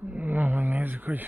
Nézzük, hogy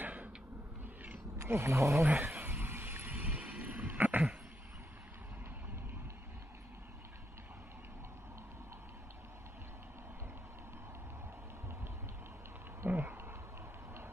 van valami.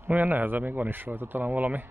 Olyan nehezebb, még van is rajta talán valami.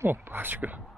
Hoppácska.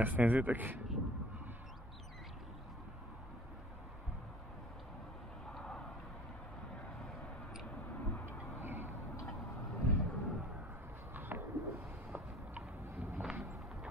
Ezt nézzétek.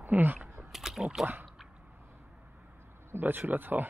Na, Hoppa. Becsület, ha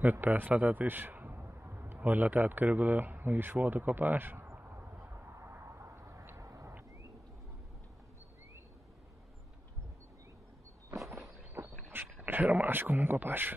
5 perc letelt is, hogy letelt körülbelül, mi is volt a kapás. És erre a másikon kapás.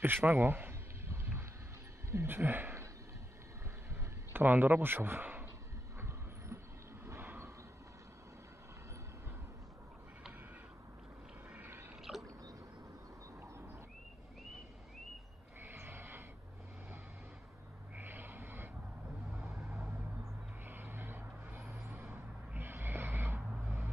És megvan. Úgyhogy talán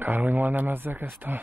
Kár, hogy már nem ezzel kezdtem.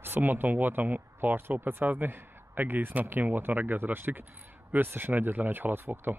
Szombaton voltam partról pecázni, egész nap kim voltam reggeltől estig, összesen egyetlen egy halat fogtam.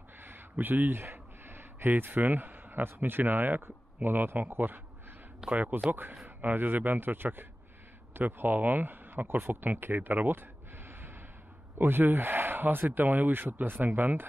Úgyhogy így hétfőn, hát mit csináljak? Gondoltam akkor kajakozok, mert azért bentről csak több hal van, akkor fogtam két darabot. Úgyhogy azt hittem, hogy új ott lesznek bent,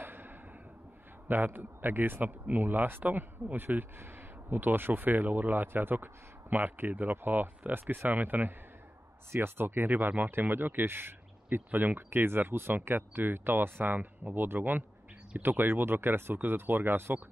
de hát egész nap nulláztam, úgyhogy utolsó fél óra látjátok, már két darab halat ezt kiszámítani. Sziasztok, én Ribár Martin vagyok, és itt vagyunk 2022 tavaszán a Bodrogon. Itt Toka és Bodrog keresztül között horgászok.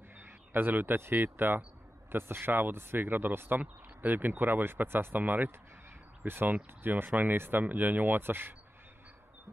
Ezelőtt egy héttel ezt a sávot, ezt végig radaroztam. Egyébként korábban is pecáztam már itt, viszont ugye most megnéztem, ugye a 8-as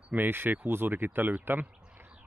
mélység húzódik itt előttem.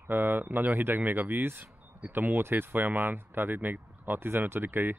Uh, nagyon hideg még a víz, itt a múlt hét folyamán, tehát itt még a 15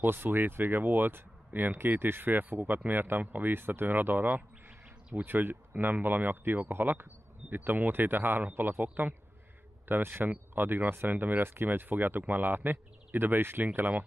hosszú hétvége volt, ilyen két és fél fokokat mértem a víztetőn radarra, úgyhogy nem valami aktívak a halak. Itt a múlt héten három nap alatt fogtam, természetesen addigra szerintem, mire ez kimegy, fogjátok már látni. Ide be is linkelem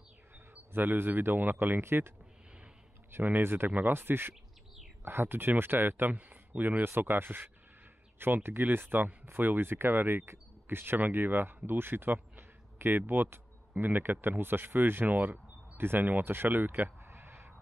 az előző videónak a linkjét, és majd nézzétek meg azt is. Hát úgyhogy most eljöttem, ugyanúgy a szokásos csonti giliszta, folyóvízi keverék, kis csemegével dúsítva, két bot, mind a ketten 20-as főzsinór, 18-as előke,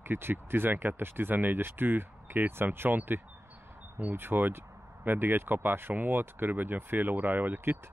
kicsik 12-es, 14-es tű, két szem csonti, úgyhogy eddig egy kapásom volt, körülbelül egy fél órája vagyok itt.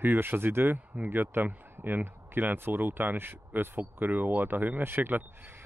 Hűvös az idő, jöttem, ilyen 9 óra után is 5 fok körül volt a hőmérséklet,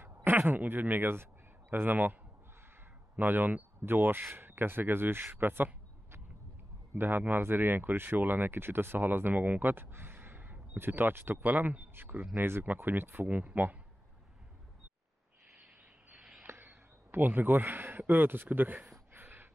úgyhogy még ez, ez nem a nagyon gyors, keszegezős peca. De hát már azért ilyenkor is jó lenne kicsit összehalazni magunkat. Úgyhogy tartsatok velem, és akkor nézzük meg, hogy mit fogunk ma. Pont mikor öltözködök,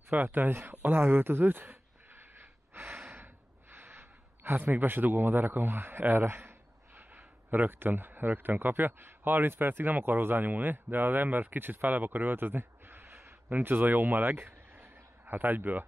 feltem egy aláöltözőt. Hát még be se dugom a derekam erre. Rögtön, rögtön kapja. 30 percig nem akar hozzá nyúlni, de az ember kicsit felebb akar öltözni. Nincs az a jó meleg. Hát egyből.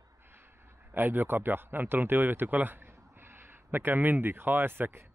Egyből kapja. Nem tudom, ti hogy vagytok vele. Nekem mindig, ha eszek,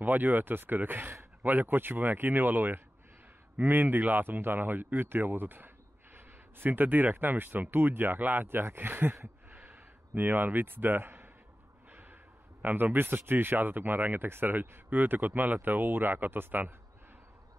vagy öltözködök, vagy a kocsiba meg inni valóért, mindig látom utána, hogy üti a botot. Szinte direkt, nem is tudom, tudják, látják. Nyilván vicc, de nem tudom, biztos ti is jártatok már rengetegszer, hogy ültök ott mellette órákat, aztán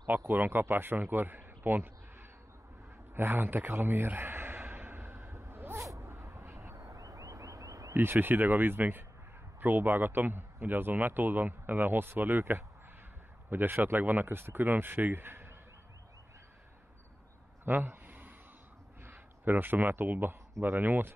akkor van kapás, amikor pont elmentek valamiért. Így, hogy hideg a víz, még próbálgatom, ugye azon metód van, ezen hosszú a lőke, hogy esetleg van-e köztük különbség. Ha? Például most a metódba bele nyúlt.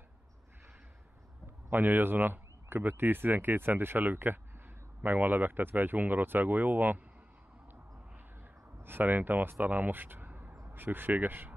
Annyi, hogy azon a kb. 10-12 centis előke meg van lebegtetve egy hungarocel golyóval. Szerintem az talán most szükséges.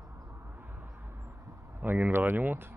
Megint vele nyúlt.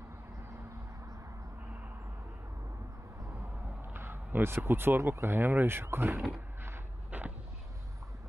Visszakucorgok a helyemre, és akkor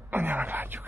Anya, meglátjuk.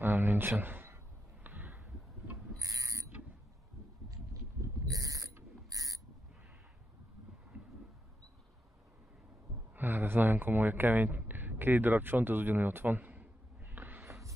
Nem, nincsen. Hát ez nagyon komoly, kemény. Két darab csont, az ugyanúgy ott van.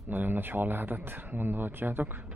Nagyon nagy hal lehetett, gondolhatjátok.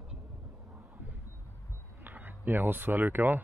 Ilyen hosszú előke van.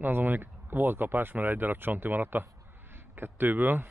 Azon mondjuk volt kapás, mert egy darab csonti maradt a kettőből.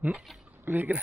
Na, végre.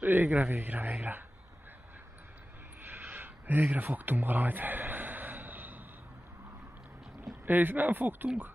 Végre, végre, végre. Végre fogtunk valamit. És nem fogtunk.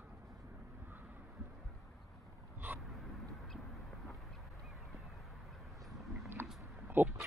Hopp.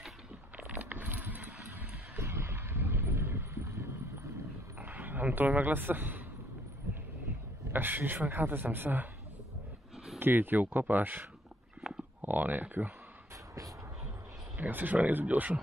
Nem tudom, hogy meg lesz -e. Ez sincs meg, hát ez nem szá. Két jó kapás. Hal nélkül. Ezt is megnézzük gyorsan.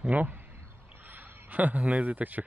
No. Nézzétek csak.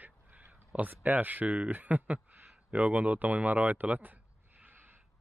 Az első. Jól gondoltam, hogy már rajta lett.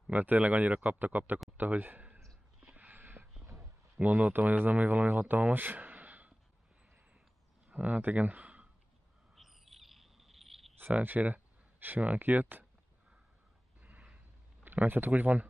Mert tényleg annyira kapta, kapta, kapta, hogy gondoltam, hogy ez nem valami hatalmas. Hát igen. Szerencsére simán kijött. Látjátok, hogy van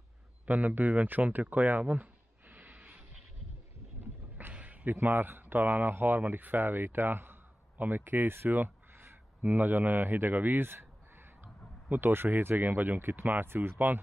benne bőven csonti a kajában. Itt már talán a harmadik felvétel, ami készül. Nagyon-nagyon hideg a víz. Utolsó hétvégén vagyunk itt márciusban,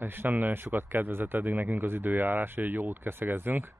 és nem nagyon sokat kedvezett eddig nekünk az időjárás, hogy jót keszegezzünk.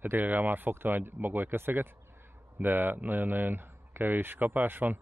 Eddig legalább már fogtam egy bagoly keszeget, de nagyon-nagyon kevés kapás van.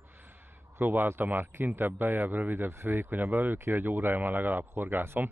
Próbáltam már kintebb, beljebb, rövidebb, vékonyabb elő, ki egy órája már legalább horgászom,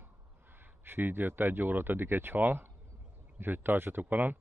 és így jött egy óra eddig egy hal, úgyhogy tartsatok velem.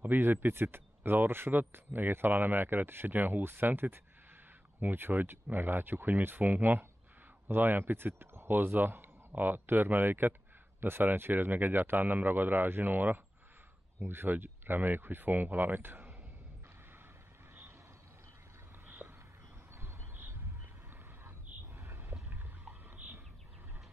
A víz egy picit zavarosodott, még egy talán emelkedett is egy olyan 20 centit, úgyhogy meglátjuk, hogy mit fogunk ma. Az alján picit hozza a törmeléket, de szerencsére ez még egyáltalán nem ragad rá a zsinóra, úgyhogy reméljük, hogy fogunk valamit.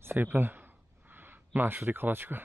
Szépen második halacska.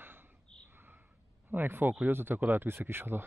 Még fogok, hogy ötöt, akkor lehet vissza kis haza.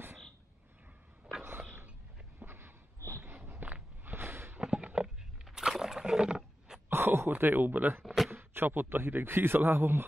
De jó bele. Csapott a hideg víz a lábomba.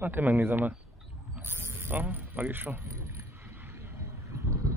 Hát én megnézem el. Aha, meg is van.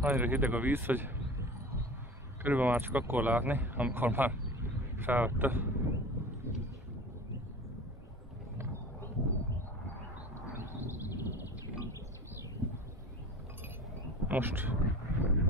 Annyira hideg a víz, hogy körülbelül már csak akkor látni, amikor már felvette. Most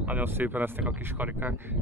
nagyon szépen lesznek a kis karikák.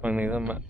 Megnézem, mert...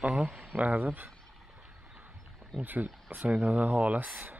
Aha, nehezebb. Úgyhogy szerintem ez a hal lesz.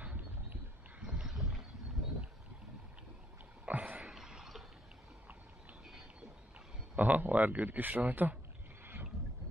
Aha, vergődik is rajta.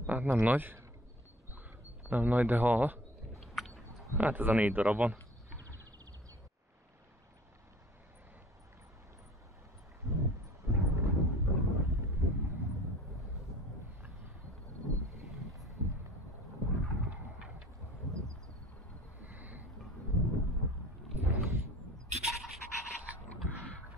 Hát nem nagy. Nem nagy, de hal. Hát ez a négy darab van.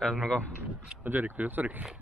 Ez meg a, a gyerikő törik.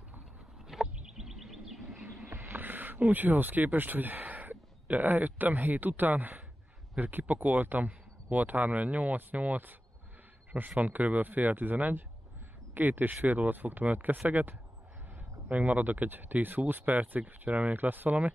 Úgyhogy ahhoz képest, hogy eljöttem hét után, mert kipakoltam, volt 3-8, 8, és most van kb. fél 11. Két és fél órát fogtam öt keszeget, még maradok egy 10-20 percig, úgyhogy reméljük lesz valami.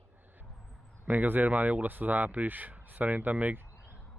Még azért már jó lesz az április, szerintem még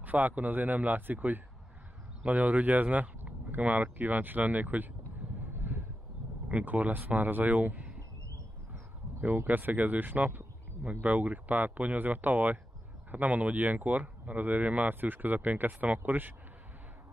a fákon azért nem látszik, hogy nagyon rügyezne. Már kíváncsi lennék, hogy mikor lesz már az a jó Jó keszegezős nap, meg beugrik pár pony, azért a tavaly, hát nem mondom, hogy ilyenkor, mert azért én március közepén kezdtem akkor is,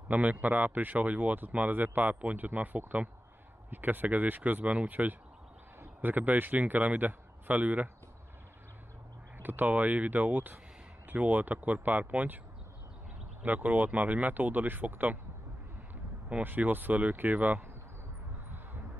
de mondjuk már április, ahogy volt, ott már azért pár pontyot már fogtam, így keszegezés közben, úgyhogy ezeket be is linkelem ide felülre, itt a tavalyi videót, úgyhogy volt akkor pár ponty, de akkor volt már, hogy metóddal is fogtam, most így hosszú előkével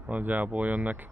nagyjából jönnek.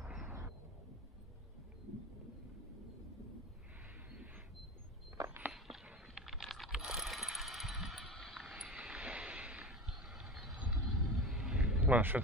Másod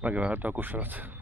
megövelte a kosarat.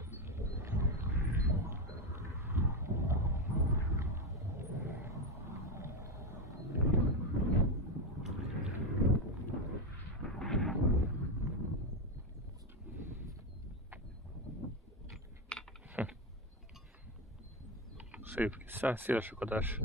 Szép kis szélesakadás.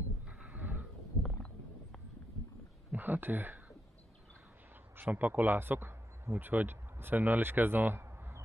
Hát én most pakolászok, úgyhogy szerintem el is kezdem a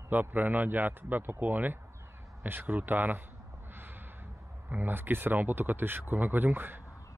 lapra nagyját bepakolni, és akkor utána kiszerem a botokat, és akkor meg vagyunk.